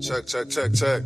Check, check, check, check.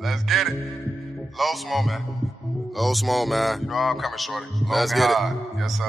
Let's get it. Low small man. Low small man. You know I'm coming, shorty. Low Let's and get it. Yes, sir.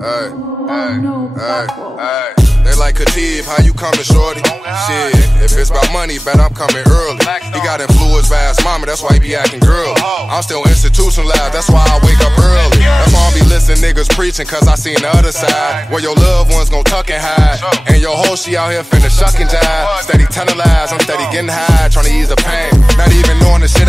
Hey, Hey, hey. hey. They like Khateeb, how you coming, shorty? Shit, if it's about money, bet I'm coming early. He got influence by his mama, that's why he be acting girly. Oh, oh. I'm still institutionalized, that's why I wake up early. That's why I be listening niggas preaching, cause I seen the other side. Where your loved ones gon' tuck and hide. And your whole she out here finna shuck and jive. Steady telling lies, I'm steady getting high, trying to ease the pain. Not even knowing the shit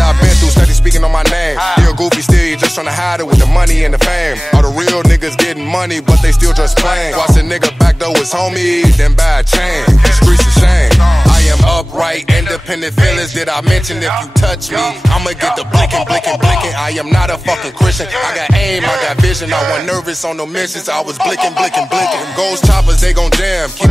I've been through, steady speaking on my name. Ah. You a goofy still, you just trying to hide it with the money and the fame. All the real niggas getting money, but they still just playing. Watch a nigga back though his homie, then buy a chain. Streets of shame. I am upright, independent feelings. Did I mention if you touch me, I'ma get the blinking, blinking, blinking. I am not a fucking Christian. I got aim, I got vision. I wasn't nervous on no missions. I was blinking, blinking, blinking. Ghost choppers, they gon' jam, keep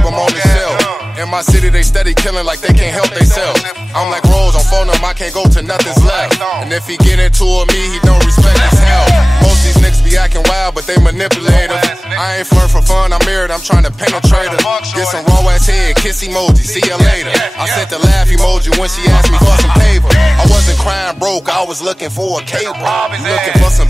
them on the shelf. In my city, they steady killing like they can't help themselves. I'm like Rose on phone them, I can't go to nothing's left. And if he get into it, me, he don't respect his health. Most these niggas be acting wild, but they manipulate us. I ain't flirt for fun, I'm married, I'm trying to penetrate her. Get some raw ass head, kiss emoji, see ya later. I sent the laugh emoji when she asked me for some paper. I wasn't crying broke, I was looking for a cable. You looking for some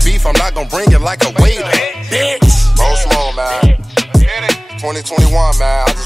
beef, I'm not gonna bring it like a waiter. Bitch! Roll small, man. 2021, man. I just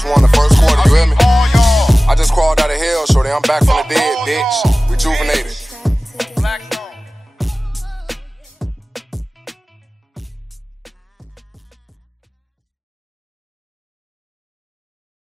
won the first out of hell, shorty. I'm back from the dead, bitch. Rejuvenated.